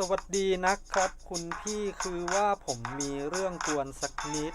สวัสดีนะครับ คุณพี่คือว่าผมมีเรื่องกวนสักนิด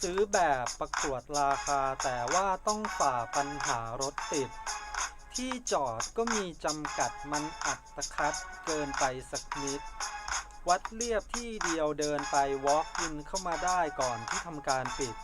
ซื้อแบบประกวดราคาแต่ว่าต้องฝ่าปัญหารถติด ที่จอดก็มีจำกัดมันอัดตะคัดเกินไปสักนิด วัดเรียบที่เดียวเดินไป walk in เข้ามาได้ก่อนที่ทำการปิด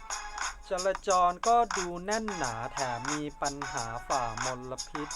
จราจรก็ดูแน่นหนาแถมมีปัญหาฝ่ามลพิษ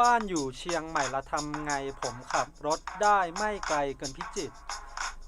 บ้านอยู่เชียงใหม่ละทำไงผมขับรถได้ไม่ไกลเกินพิจิตร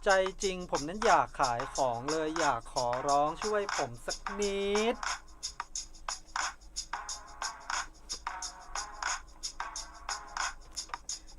ใจจริงผมนั้นอยากขายของเลยอยากขอร้องช่วยผมสักนิด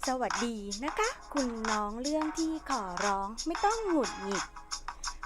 สวัสดีนะคะ คุณน้องเรื่องที่ขอร้องไม่ต้องหงุดหงิด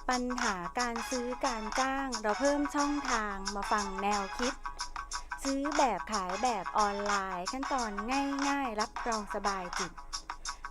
ปัญหาการซื้อการจ้างเราเพิ่มช่องทางมาฟังแนวคิด ซื้อแบบขายแบบออนไลน์ ขั้นตอนง่าย ๆ รับรองสบายจิต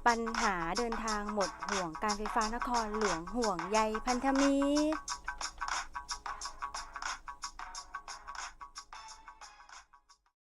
ปัญหาเดินทางหมดห่วงการไฟฟ้านครหลวงห่วงใยพันธมิตร